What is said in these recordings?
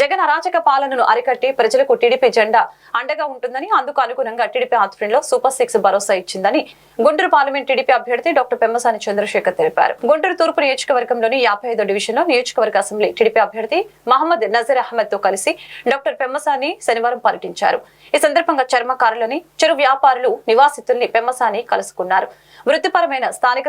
జగన్ అరాచక పాలనను అరికట్టి ప్రజలకు టీడీపీ జెండా అండగా ఉంటుందని అందుకు అనుగుణంగా టీడీపీ ఆధ్వర్యంలో సూపర్ సిక్స్ భరోసా ఇచ్చిందని గుంటూరు పార్లమెంట్ టీడీపీ అభ్యర్థి డాక్టర్ పెమ్మసాని చంద్రశేఖర్ తెలిపారు. గుంటూరు తూర్పు నియోజకవర్గంలోని యాభై ఐదో డివిజన్లో నియోజకవర్గ అసెంబ్లీ టీడీపీ అభ్యర్థి మహమ్మద్ నజీర్ అహ్మద్తో కలిసి డాక్టర్ పెమ్మసాని శనివారం పర్యటించారు. ఈ సందర్భంగా చర్మకారులని చిరు వ్యాపారులు నివాసితుల్ని పెమ్మసాని కలుసుకున్నారు. వృత్తిపరమైన స్థానిక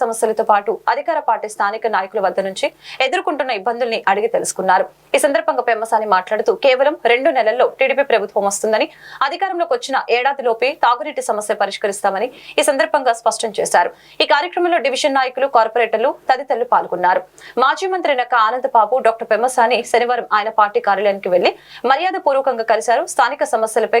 సమస్యలతో పాటు అధికార పార్టీ స్థానిక నాయకుల వద్ద నుంచి ఎదుర్కొంటున్న ఇబ్బందుల్ని అడిగి తెలుసుకున్నారు. ఈ సందర్భంగా పెమ్మసాని మాట్లాడుతూ కేవలం రెండు నెలల్లో టీడీపీ ప్రభుత్వం వస్తుందని అధికారంలోకి వచ్చిన ఏడాదిలోపే తాగునీటి సమస్య పరిష్కరిస్తామని ఈ సందర్భంగా స్పష్టం చేశారు. ఈ కార్యక్రమంలో డివిజన్ నాయకులు కార్పొరేటర్లు తదితరులు పాల్గొన్నారు. మాజీ మంత్రి నక్క ఆనందబాబు డాక్టర్ పెమ్మసాని శనివారం ఆయన పార్టీ కార్యాలయానికి వెళ్ళి మర్యాద పూర్వకంగా కలిశారు. స్థానిక సమస్యలపై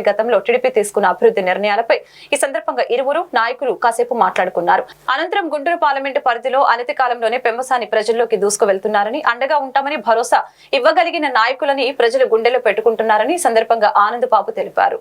గతంలో టీడీపీ తీసుకున్న అభివృద్ధి నిర్ణయాలపై ఈ సందర్భంగా ఇరువురు నాయకులు కాసేపు మాట్లాడుకున్నారు. అనంతరం గుంటూరు పార్లమెంటు పరిధిలో అనతి కాలంలోనే పెమ్మసాని ప్రజల్లోకి దూసుకు వెళ్తున్నారని అండగా ఉంటామని భరోసా ఇవ్వగలిగిన నాయకులని ప్రజలు గుండెలో పెట్టుకుంటున్నారని సందర్భంగా ఆనంద్ బాబు తెలిపారు.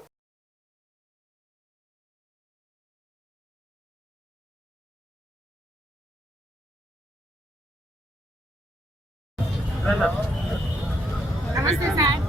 నమస్తే సార్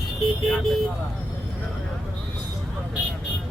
పార్టీ జిల్లాలే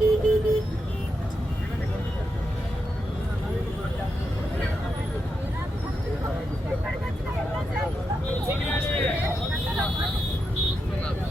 తెలుగుదేశం పార్టీ జై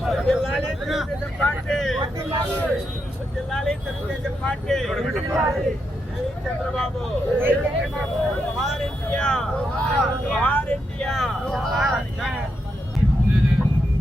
చంద్రబాబు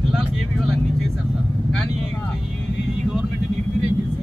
జోహార్ ఏమి ఇవ్వాలి అన్ని చేశారు సార్. కానీ ఈ- గవర్నమెంట్ నిర్వీర్యం చేసి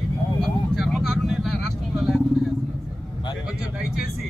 చర్మకారుని రాష్ట్రంలో లేకుండా చేస్తున్నారు సార్. కొంచెం దయచేసి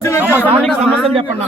సమస్యలు చెప్పండి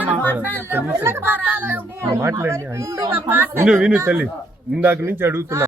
విను విను తల్లి. ఇందాక నుంచి అడుగుతున్నా.